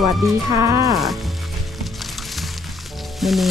านหน้าผ้าสุขสวัสดีค่ะมินี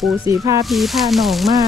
ปูสีผ้าพีผ้าหนองมา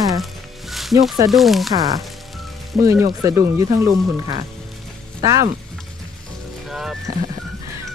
ยกสะดุ้งค่ะ มือยกสะดุ้งอยู่ทั้งลุมหุ่นค่ะตั้มครับ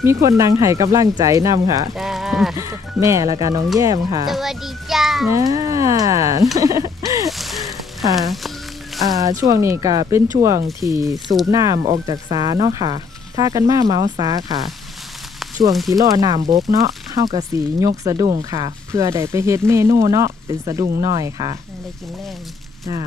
มีคนนางไห้กำลังใจนำค่ะจ้าแม่และกันน้องแย้มค่ะ สวัสดีจ้าน่าค่ะอ่าช่วงนี้ก็เป็นช่วงที่สูบน้ำออกจากสาเนาะค่ะ ถ้ากันมาเมาสาค่ะ ช่วงที่รอน้ำบกเนาะเฮากะสียกสะดุ้งค่ะ เพื่อได้ไปเฮ็ดเมนูเนาะเป็นสะดุ้งน้อยค่ะได้กินแรงจ้า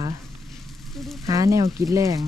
หาแนวกินแรง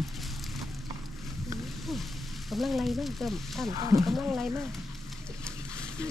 กำลังไล่มากเติมตั้มตั้มกำลังไล่มาก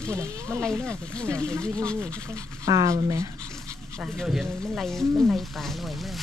พูดน่ะมันไล่มากถึงข้างหน้าเป็นยืนนี่นี่ทุกคนปลาบ่แม่ป่าเออมันไล่มันไล่ป่าหน่อยมาก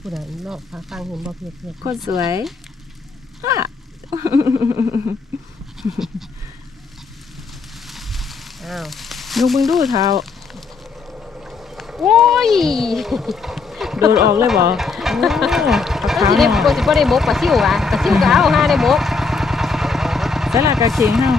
พูดน่ะนอกฟังเห็นบ่เพียรเพียรคนสวยฮ่า อ้าวยกมึงดูเท้าโอ้ยโดนออกเลยบ่โอ้ปลาก็ขาวสิหได้น่อยบ่สิบ่ได้มกปลาซิวอะปลาซิวก็เอาห้าได้มกใส่ละกะเคียงเฮา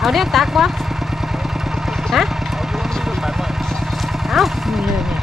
เอาเนี่ยตักบ่ฮะเอานี่เลยเนี่ย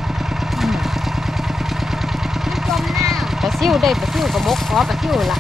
ปลาซิวได้ปลาซิวก็มกขอปลาซิวละ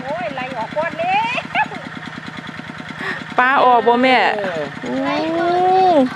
โอ้ยไล่ออกก่อนเลย ปลาออก บ่แม่โอ้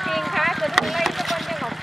จริงค่ะจะดูไล่ตะกอนยังออก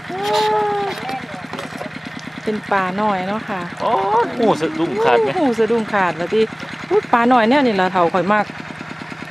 เป็นปลาหน่อยเนาะค่ะโอ้หูสะดุ้งขาดไหมหูสะดุ้งขาดแล้วที่พูดปลาหน่อยเนี่ยนี่ละเท่าข่อยมาก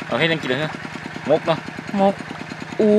เอาให้นั่งกินเลยนะมกเนาะมก อู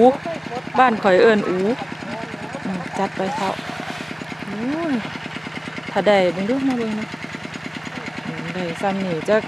บ้านข่อยเอิ้นอูอืมจัดไปเท่าโอ้ยถ้าได้เบิ่งดูมาเบิ่งนะอืมได้ซ้ำนี่จัก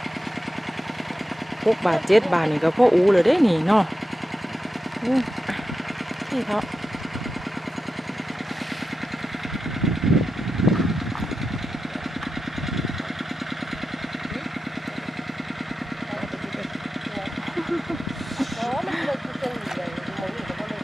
หกบาทเจ็ดบาทนี่ก็พออูเลยได้นี่เนาะพี่เท่า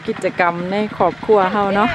กิจกรรมในครอบครัวเฮาเนาะ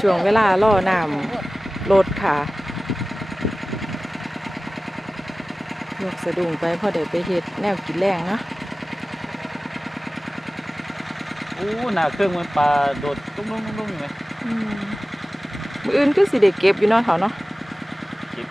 ช่วงเวลาล่อน้ำรถค่ะ ยกสะดุ้งไปพอได้ไปเฮ็ดแนวกินแรงเนาะโอ้หน้าเครื่องมันปลาโดดตุ้งตุ้งตุ้งตุ้งอยู่ไหมอืมมื้ออื่นคือสิได้เก็บอยู่เนาะเถาเนาะเก็บ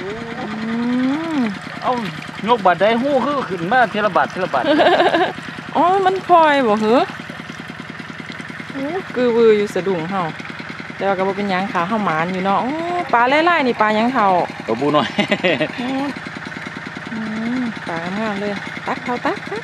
อืมเอายกบาดได้หูคือขึ้นมาเทละบาทเทละบาทอ๋อ มันพลอยบ่เหรอโอ้ กือวืออยู่สะดุ้งเฮาแต่ว่าก็บ่เป็นหยังขาเฮาหมานอยู่เนาะอ๋อปลาไล่ๆนี่ปลาหยังเฒ่าตัวบูหน่อยอืมอืมปลางามๆเลย ตักเขาตักตัก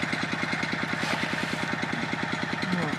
อืม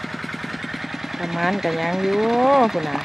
ประมาณกันยังอยู่คุณน่ะ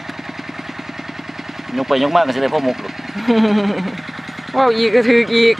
ยกไปยกมากก็จะได้พ่อมกหรอกว้าวอีกก็ถืออีก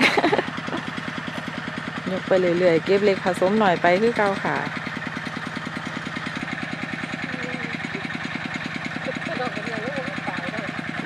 ยกไปเรื่อยๆ เก็บเล็กผสมหน่อยไปคือเก่าค่ะ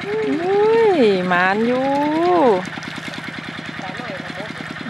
อุ้ยหมานอยู่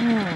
อืม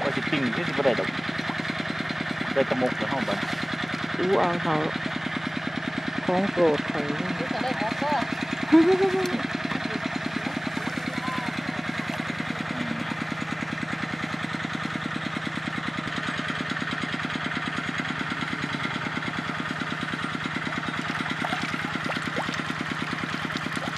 ว่าสิปิ้งที่สิบ่ได้ดอกได้แตะมกแต่ห้องบันอู้เอาเขาของโปรดเขาเลยกับฟ้า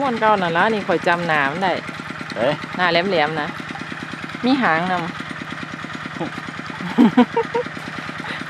ม่วนเก่านั่นละนี่ข่อยจำหนามนได้เอ้ยหน้าแหลมๆนะมีหางนำ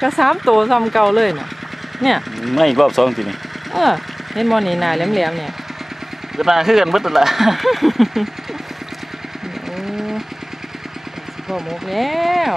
ก็สามตัวซ้ำเก่าเลยนะเนี่ยไม่อีกรอบสองทีนี่เออเห็นบอนี่หน้าแหลมๆเนี่ยก็น่าคือกันเบิดนั่นละโอ้สิพ่อหมกแล้ว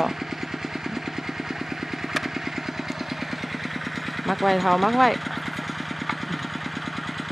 มักไว้เท่ามักไว้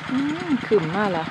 อืมขึ้นมาละ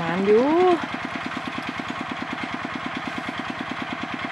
มานอยู่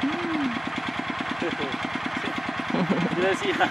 อืมเลือสิครับ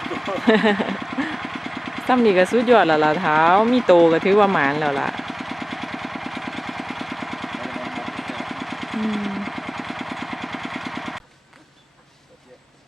ซ้ำนี่ก็สุดยอดแล้วล่ะเท้ามีโตก็ถือว่าหมานแล้วล่ะอืม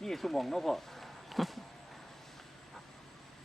นี่สมองเนาะพ่อ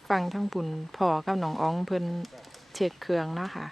ฟังทั้งปุ่นพ่อกับน้องอ้องเพิ่นเช็คเครื่องเนาะค่ะ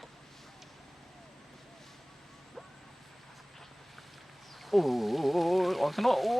โอ้โห ออกซะเนาะโอ้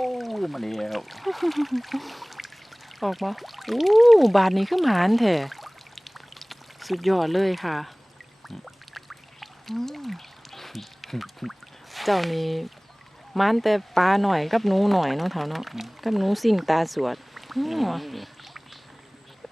มาแล้วออกบ่อู้บาทนี้คือหมานแท้สุดยอดเลยค่ะอืมเจ้านี่หมานแต่ปลาหน่อยกับหนูหน่อยเนาะเถาเนาะกับหนูสิ่งตาสวดอื้อ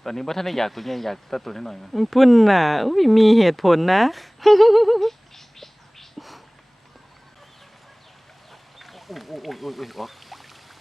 ตอนนี้ว่าท่านได้อยากตัวใหญ่อยากแตัตัวน้อยๆมั้ยพุ่นน่ะอุ้ยมีเหตุผลนะ อ้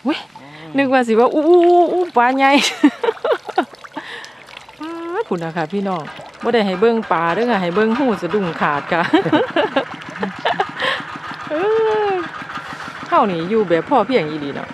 โอ้ยนึกว่าสิว่าอู้อู้ปลาใหญ่ปลาพุ่นะค่ะพี่น้องบ่ได้ให้เบิ่งปลาเด้อค่ะให้เบิ่งหูสะดุ้งขาดค่ะเอ้านี่อยู่แบบพ่อเพียงอีหลีเนาะ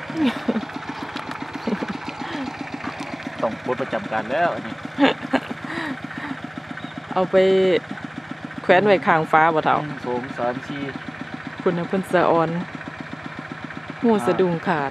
ต้องบทประจำการแล้วอันนี้เอาไปแขวนไว้ข้างฟ้าบ่เฒ่าสองสามสี่พุ่นะเพิ่นสะออน หูสะดุ้งขาด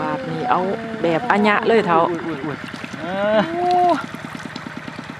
บาทนี้เอาแบบอัญญะเลยเฒ่าอุ้ยอุ้ยอุ้ยอ่าโอ้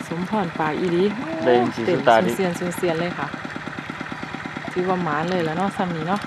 สมพรปากอีหลีได้จริงๆเต็มสุดตาดิเสียนสุดเสียนเลยค่ะถือว่าหมานเลยแล้วเนาะซ้ำนี้เนาะ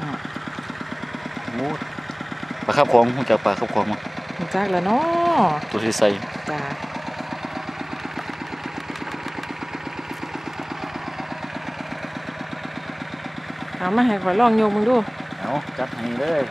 อะ โอ้ ปลาคาบของหูจักปลาคาบของมั้งรู้จักแล้วเนาะตัวที่ใส่จ้าเอามาให้ข่อยลองโยกมึงดู เอาจัดให้เลย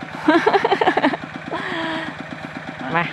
มา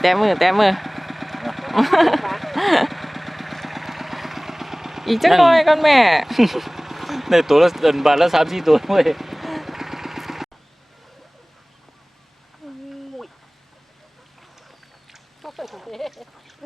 แตะมือแตะมือ อีกจังหน่อยก่อนแม่ได้ตัวละเดินบาทละสามสี่ตัวเว้ย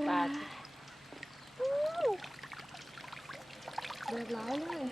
บาดเดือดร้ายเลย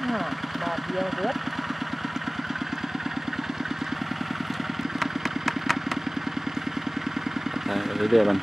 อ่าบาทเดียวเบิด ไปเรื่อยๆมัน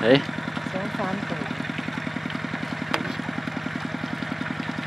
เฮ้ย สองสามตัว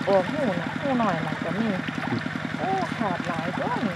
โอ้หูนะหูหน่ อยมันก็มีโอ้ขาดหลายตัวนี่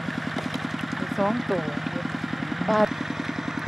มีสองตัวปลา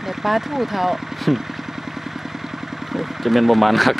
เดี๋ยวปลาทู่เท่าจะเป็นประมาณคัก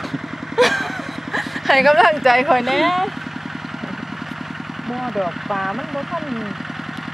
ให้กำลังใจคอยแน่บ่ดอกปลามันบ่ทัน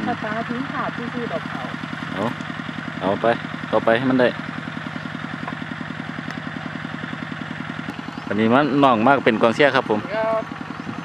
ถ้าปลาทิ้งขาดซื่อๆดอกเขาเอาไปต่อไปให้มันได้วันนี้มันน้องมากเป็นกองเชียร์ครับผม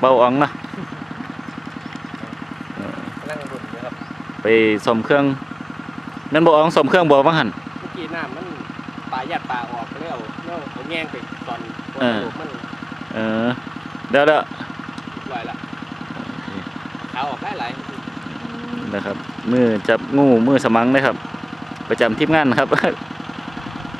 เบาอ่องนะเออ นั่งรุ่นนะครับ ไปสมเครื่องนั่นเบาอ่องสมเครื่องบ่ว่าหันเมื่อกี้น้ำมันปลายัดปลาออกแล้วแล้วเอาแง่งไปตอนตอนเออลูกมันเออเดี๋ยวเดี๋ยวลอยละขาออกได้หลายนะครับมือจับงูมือสมังนะครับ ประจำทีมงานนะครับไป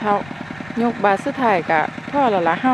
เท่ายกบาทสุดท้ายกะพ่อและละเฮา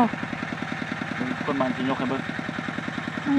คนมันจะยกให้เบิ่ง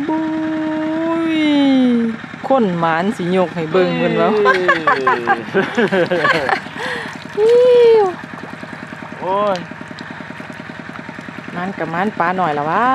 บุ้ยคนหมานสิยกให้เบิ่งเพิ่นว่าฮิวโอ้ยมันกับมันปลาหน่อยละวะ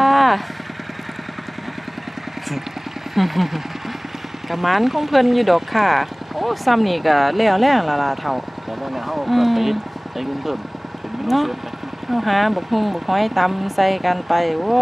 กับมันของเพิ่นอยู่ดอกค่ะ โอ้ซ้ำนี่ก็แล้วแรงละล่ะเท่าแล้วเนี่ยเฮาอืก็มไปเฮ็ดใส่เงินเพิ่มเป็นเมนูเนาะเสริมไปเฮาหาบักฮุงบักหอยตำใส่กันไปโอ้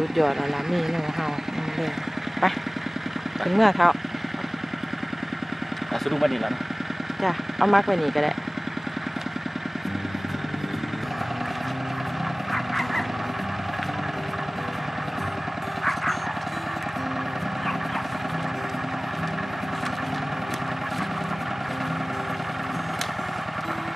สุดยอดแล้วล่ะเมนูเฮาน้ำแดงไปถึงเมื่อเท้าอะสรุปวันนี้แล้วนะจ้ะเอามักไว้นี่ก็ได้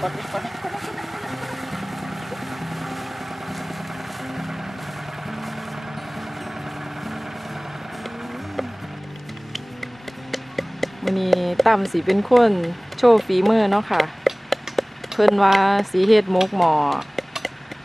มื้อนี้ตั้มสิเป็นคนโชว์ฝีมือเนาะค่ะ เพิ่นว่าสิเฮ็ดหมกหมอ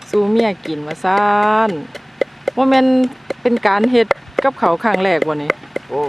สู่เมียกินว่าซ่านว่าแม่นเป็นการเฮ็ดกับเขาวครั้งแรกบ่นี่โอ้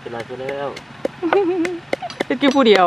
เป็นไรไปแล้ว เฮ็ดกี่ผู้เดียว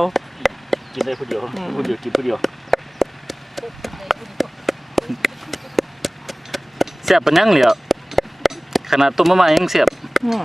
กินได้ผู้เดียวอืมผู้เดียวกินผู้เดียวเสียบปัญญังเหลียวขนาดต้มมะม่ายังเสียบอืม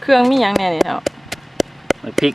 เครื่องมีหยังแหน่นี่เฮาพริก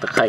ตะไคร้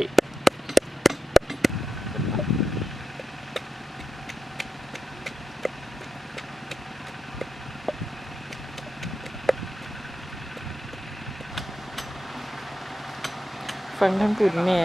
ฟังทั้งปุ่นแม่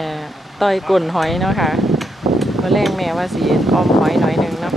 ต่อยกลนหอยเนาะค่ะมื้อแรกแม่ว่าสีออมหอยหน่อยหนึงเนาะ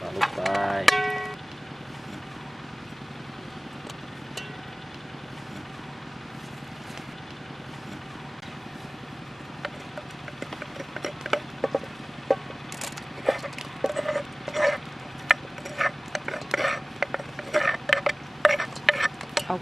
ต่อลงไป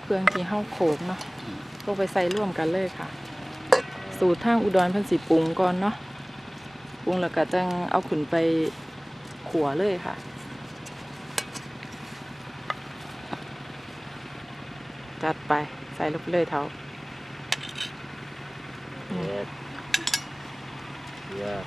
เอาเครื่องที่เฮาโขลกเนาะลงไปใส่ร่วมกันเลยค่ะ สูตรทางอุดรเพันสิปรุงก่อนเนาะปรุงแล้วก็จังเอาขึ้นไปขัวเลยค่ะจัดไปใส่ลงไปเลยเท้าเด็ดเยี่ยม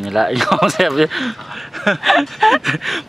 นี่ละยอมเสียบเลย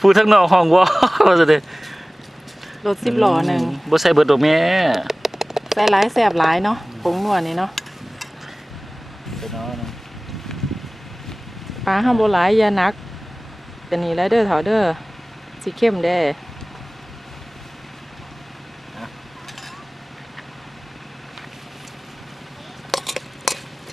พูดทั้งนอกห้องว่าว่าจะได้ รถสิบล้อหนึ่งบ่ใส่เบิดดอกแม่ใส่หลายแสบหลายเนาะผงนวดนี่เนาะใส่น้อยนะปลาห้ามโบหลายอยานักเป็นนี่แล้วเด้อเถาเด้อสีเข้มเด้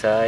ใส่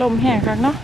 ลมแห้งคักเนาะ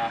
นะ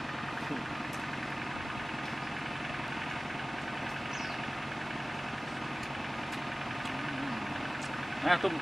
ตุ้ม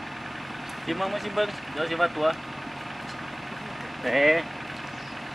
ชิมเบิ้งมาชิมเบิ้งเดี๋ยวสิว่าตัวเอ๊ะ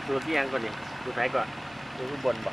สูตรที่ยังก่อนนี่สูตรไหนก่อนสูตรข้างบนบ่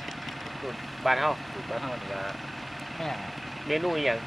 สูตรบ้านเฮาถูกแล้วทั้งหมดนี่ละแม่เมนูอีหยัง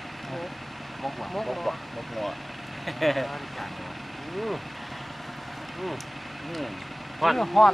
มกหัวมกหัวมกหัวอืมอืมอืม ฮอดฮอด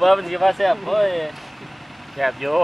ว่ามันสิว่าแซ่บเฮ้ยแซ่บอยู่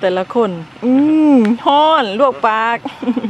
แต่ละคน อืมฮ้อนลวกปาก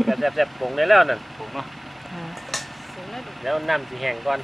แซ่บแซ่บแซ่บปรุงได้แล้วนั่นผมเนาะแล้วน้ำสิแห้งก่อน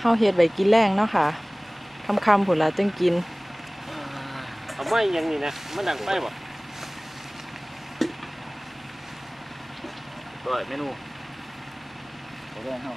เฮาเฮ็ดไว้กินแรงเนาะค่ะค่ำๆผุนละจึงกินเอาไม้ยังนี่นะมันดังไปบ่ตัวเมนูตัวแรกเฮา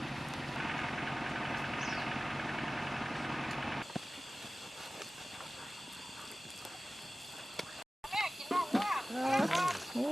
โอ้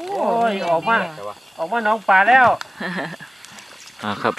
ยออกมาออกมาน้องปลาแล้วอ่าครับ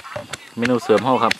เมนูเสริมเฮาครับ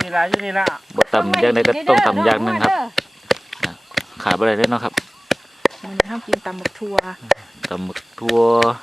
นี่ละอยู่นี่ละบ่ตำอย่างใดก็ต้องตำอย่างหนึงครับขาดบ่ได้เลยเนาะครับมันนี้ห้ามกินตำบักทั่วตำบักทั่ว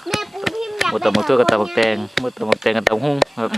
แม่ปูพิมพ์อยากบ่ตำบักทั่วกับตำบักแตงบ่ตำบักแตงกับตำหุ่งครับ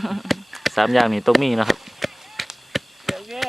สามอย่างนี้ต้องมีนะครับ เดี๋ยวแย่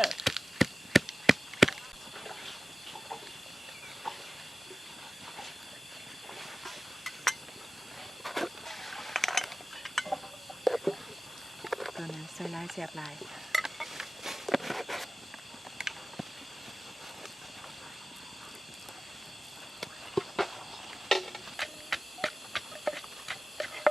ตัวนั้น ใส่ลายแสบลาย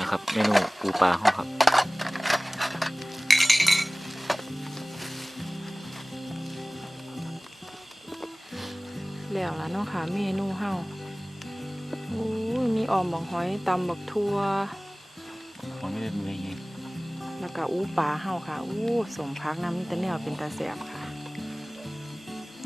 นี่นะครับเมนูปูปลาห้องครับ แล้วล่ะเนาะค่ะเมนูเฮาโอ้ยมีออมบักหอยตำบักทั่วมันไม่ได้มีไงแล้วก็อู้ปลาเฮาค่ะอู้สมพักน้ำมีแต่แนวเป็นตาแสบค่ะ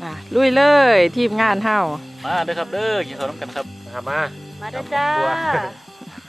อะลุยเลยทีมงานเฮามาเด้อครับเด้อกินข้าวน้ำกันครับมามามาเด้อจ้า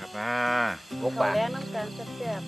ครับมา ลกปลาแรงน้ำกันแซ่บ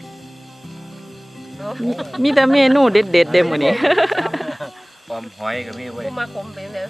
มีแต่เมนูเด็ดๆเด็มวันนี้ความหอยก็มีๆไว้ผู้มาขมไปเลย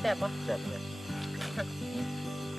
แซ่บปะแซ่บเลย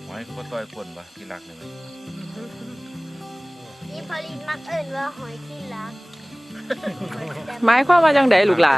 หอยข้าวซอยคนปะที่รักเลยนี่พอลินมักเอิญว่าหอยที่รักหมายความว่าจังไดลูกหล่ะ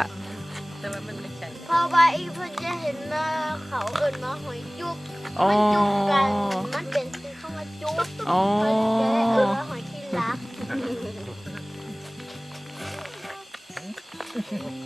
แต่ว่ามันไม่ใช่เพราะว่าอีเพิ่นจะเห็นว่าเขาเอิญว่าหอยจุกอ๋อมันจุกกันมันเป็น ชื่อคำว่าจุกอ๋อพอลินจะได้เอิญว่าหอยที่รัก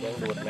ยังดูดไหม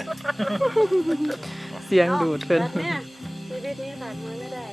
เสียงดูดเพิ่นเนี่ยชีวิตนี้ขาดมือไม่ได้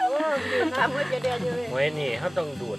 โอ้ดื่มน้ำมันจะเดือดอยู่เลยหอยนี่เขาต้องดูด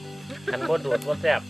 คันบ่ดูดบ่แซ่บ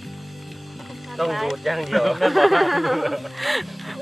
ต้องดูดอย่างเดียว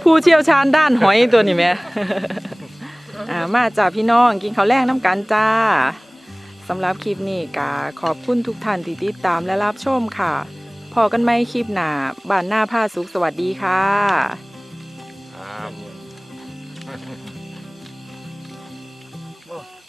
ผู้เชี่ยวชาญด้านหอยตัวนี้แหม่อ่ามาจ้าพี่น้องกินข้าวแรงน้ำกันจ้า สำหรับคลิปนี้กาขอบคุณทุกท่านที่ติดตามและรับชมค่ะพอกันไหมคลิปหน้าบ้านหน้าผ้าสุขสวัสดีค่ะครับ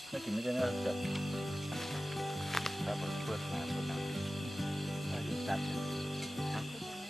ไม่กินไม่ได้นะแซ่บครับเปิดร้านเปิดร้านมาดูตับ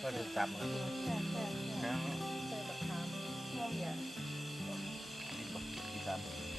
มาดูตับครับครับที่ตับน้ำ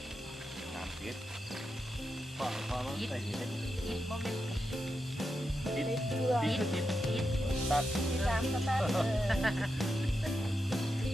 ปิดพอพอมันใส่ดีได้ติดติดติดตับ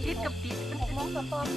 ติดกับติดมองสะพอน